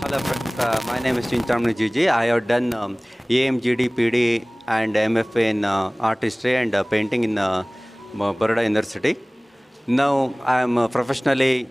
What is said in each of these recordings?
Hello friends, uh, my name is Chintamani Jiji. I have done um, AMGD, PD and MFA in uh, artistry and uh, painting in uh, Baroda University. Now I am a professionally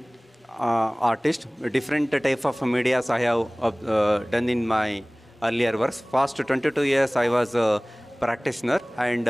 uh, artist. Different type of medias I have uh, done in my earlier works. First 22 years I was a practitioner and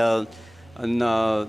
in, uh,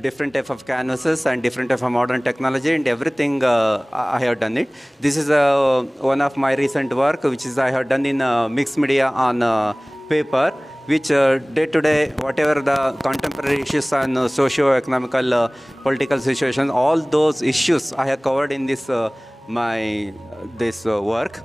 different type of canvases and different type of modern technology and everything uh, I have done it. This is uh, one of my recent work which is I have done in uh, mixed media on uh, paper which uh, day to day whatever the contemporary issues and uh, socio-economical uh, political situations all those issues I have covered in this uh, my uh, this uh, work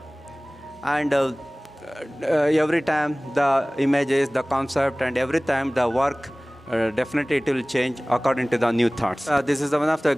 and uh, uh, every time the images the concept and every time the work uh, definitely it will change according to the new thoughts. Uh, this is one of the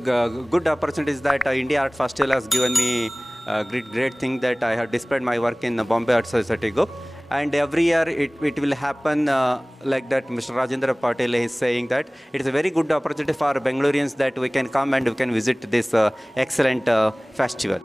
good opportunities that uh, india art festival has given me uh, great great thing that i have displayed my work in the bombay art society group. And every year it, it will happen uh, like that mr rajendra patel is saying that it is a very good opportunity for bengaloreans that we can come and we can visit this uh, excellent uh, festival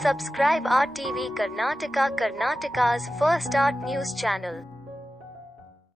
Subscribe Art TV Karnataka Karnataka's first art news channel.